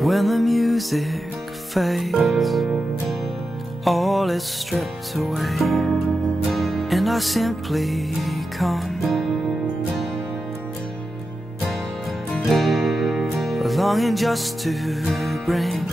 When the music fades, all is stripped away, and I simply come. Longing just to bring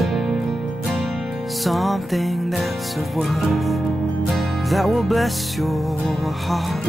something that's of worth that will bless your heart.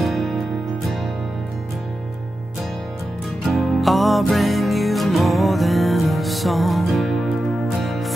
I'll bring you more than a song,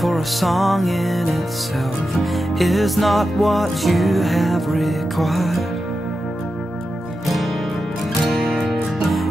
for a song in itself is not what you have required.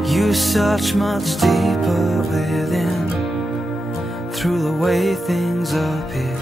You search much deeper within through the way things appear.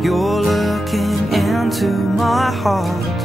You're looking into my heart.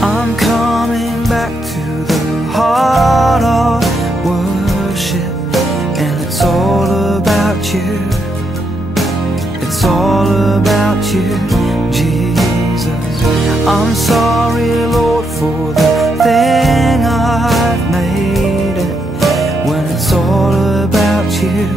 I'm coming back to the heart of you. It's all about you, Jesus. I'm sorry, Lord, for the thing I've made it. When it's all about you,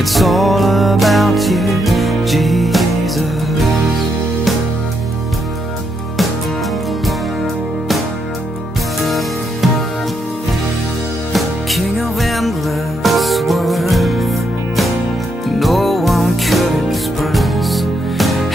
it's all about you, Jesus.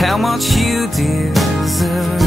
How much you deserve.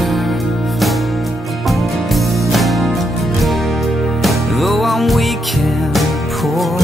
Though I'm weak and poor,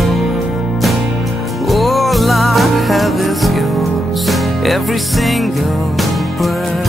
all I have is yours, every single breath.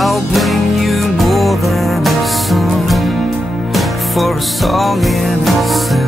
I'll bring you more than a song, for a song in itself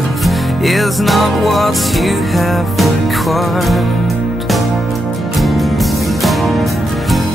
is not what you have required.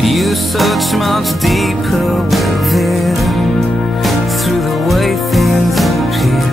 You search much deeper within through the way things appear.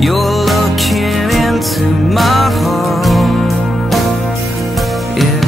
You're looking into my heart. Yeah.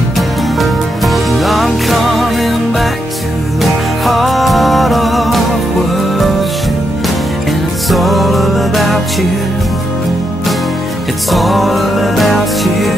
I'm coming back to the heart of worship, and it's all about you. It's all about you,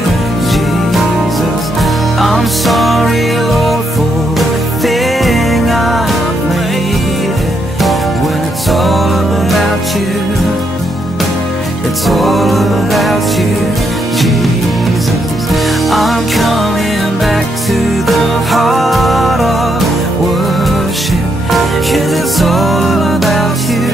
Jesus. I'm sorry,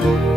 I'll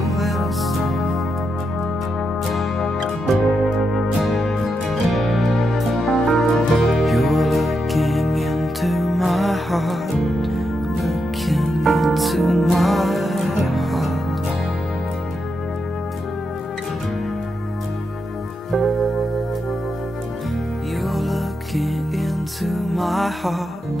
my heart,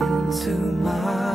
into my